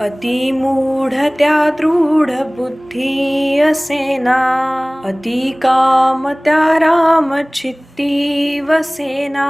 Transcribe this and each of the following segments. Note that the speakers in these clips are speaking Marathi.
अतिमूढ त्या दृढ बुद्धी असेना. अति काम त्या राम चित्ती वसेना.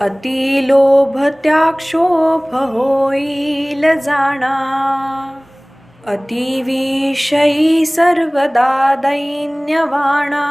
अति लोभ त्या क्षोभ होईल जाणा. अतिविषयी सर्वदा दैन्यवाणा.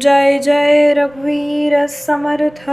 जय जय रघुवीर समर्थ.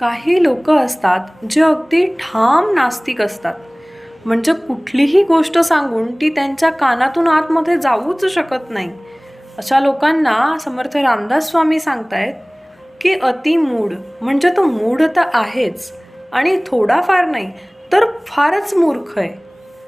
काही लोक असतात जे अगदी ठाम नास्तिक असतात. म्हणजे कुठलीही गोष्ट सांगून ती त्यांच्या कानातून आतमध्ये जाऊच शकत नाही. अशा लोकांना समर्थ रामदास स्वामी सांगतायत की अति मूढ म्हणजे तो मूढ तर आहेच आणि थोडाफार नाही तर फारच मूर्ख आहे.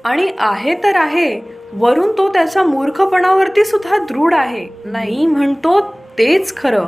आणि आहे तर आहे वरून तो त्याच्या मूर्खपणावरती सुद्धा दृढ आहे. नाही म्हणतो तेच खरं.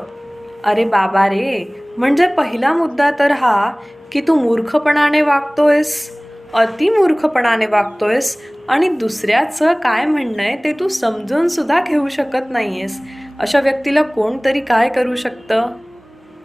अरे बाबा रे म्हणजे पहिला मुद्दा तर हा की तू मूर्खपणाने वागतोयस अतिमूर्खपणाने वागतोयस आणि दुसऱ्याचं काय म्हणणं आहे ते तू समजून सुद्धा घेऊ शकत नाहीयेस. अशा व्यक्तीला कोणतरी काय करू शकतं?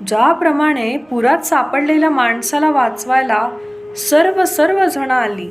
ज्याप्रमाणे पुरात सापडलेल्या माणसाला वाचवायला सर्व सर्व जण आली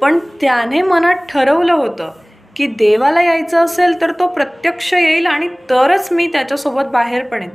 पण त्याने मनात ठरवलं होतं की देवाला यायचं असेल तर तो प्रत्यक्ष येईल आणि तरच मी त्याच्यासोबत बाहेर पडेन.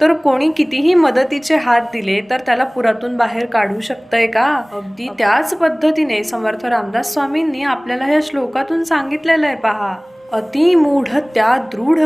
तर कोणी कितीही मदतीचे हात दिले तर त्याला पुरातून बाहेर काढू शकतंय का? अगदी त्याच पद्धतीने समर्थ रामदास स्वामींनी आपल्याला ह्या श्लोकातून सांगितलेलं आहे पहा. अति मूढ त्या दृढ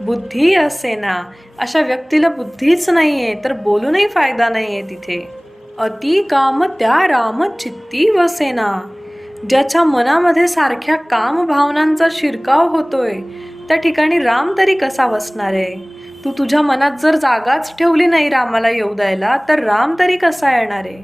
बुद्धी असेना. अशा व्यक्तीला बुद्धीच नाहीये तर बोलूनही फायदा नाहीये तिथे. अति काम त्या राम चित्ती वसेना. ज्याच्या मनामध्ये सारख्या काम भावनांचा शिरकाव होतोय त्या ठिकाणी राम तरी कसा वसणार? आहे तू तुझ्या मनात जर जागाच ठेवली नाही रामाला येऊ द्यायला तर राम तरी कसा येणार आहे?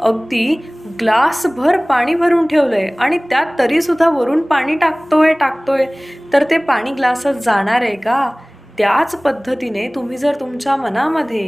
अगदी ग्लासभर पाणी भरून ठेवलंय आणि त्यात तरीसुद्धा वरून पाणी टाकतोय टाकतोय. तर ते पाणी ग्लासात जाणार आहे का? त्याच पद्धतीने तुम्ही जर तुमच्या मनामध्ये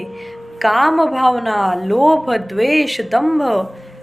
कामभावना लोभ द्वेष दंभ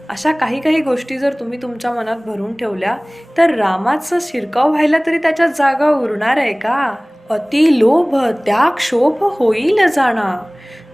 अशा काही काही गोष्टी जर तुम्ही तुमच्या मनात भरून ठेवल्या तर रामाचं शिरकाव व्हायला तरी त्याच्यात जागा उरणार आहे का? अति लोभ त्या क्षोभ होईल जाणा.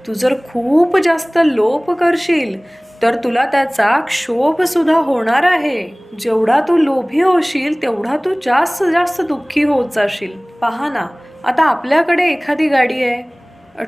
तू जर खूप जास्त लोभ करशील तर तुला त्याचा क्षोभ सुद्धा होणार आहे. जेवढा तू लोभी होशील तेवढा तू जास्त जास्त दुःखी होत जाशील. पहा ना आता आपल्याकडे एखादी गाडी आहे.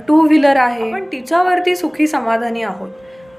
टू व्हीलर आहे. पण तिच्यावरती सुखी समाधानी आहोत.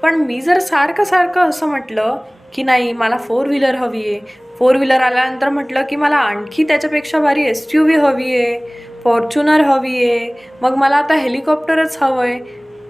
पण मी जर सारखं सारखं असं म्हटलं की नाही मला फोर व्हीलर हवी आहे. फोर व्हीलर आल्यानंतर म्हटलं की मला आणखी त्याच्यापेक्षा भारी एस यू व्ही हवी आहे. फॉर्च्युनर हवी आहे मग मला आता हेलिकॉप्टरच हवं आहे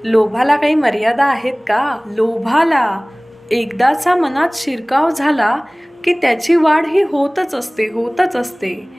लोभाला काही मर्यादा आहेत का? लोभाला. एकदाचा मनात शिरकाव झाला की त्याची वाढ ही होतच असते होतच असते.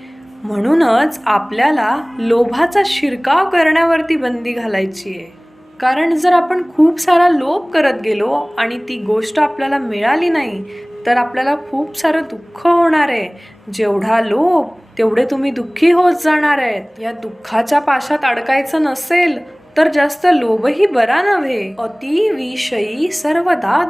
म्हणूनच आपल्याला लोभाचा शिरकाव करण्यावरती बंदी घालायची आहे कारण जर आपण खूप सारा लोभ करत गेलो आणि ती गोष्ट आपल्याला मिळाली नाही तर आपल्याला खूप सारं दुःख होणार आहे. जेवढा लोभ तेवढे तुम्ही दुःखी होत जाणार आहेत. या दुःखाच्या पाशात अडकायचं नसेल तर जास्त लोभही बरा नव्हे. अतिविषयी सर्वदा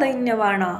दैन्यवाणा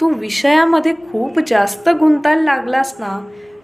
तू विषयामध्ये खूप जास्त गुंतायला लागलास ना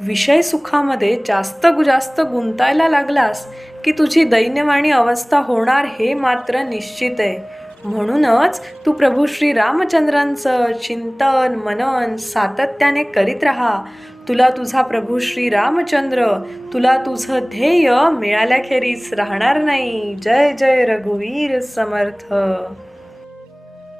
विषय सुखामध्ये जास्त जास्त गुंतायला लागलास की तुझी दैन्यवाणी अवस्था होणार हे मात्र निश्चित आहे. म्हणूनच तू प्रभू श्री रामचंद्रांचं चिंतन मनन सातत्याने करीत राहा. तुला तुझा प्रभू श्री रामचंद्र तुला तुझं ध्येय मिळाल्याखेरीज राहणार नाही. जय जय रघुवीर समर्थ.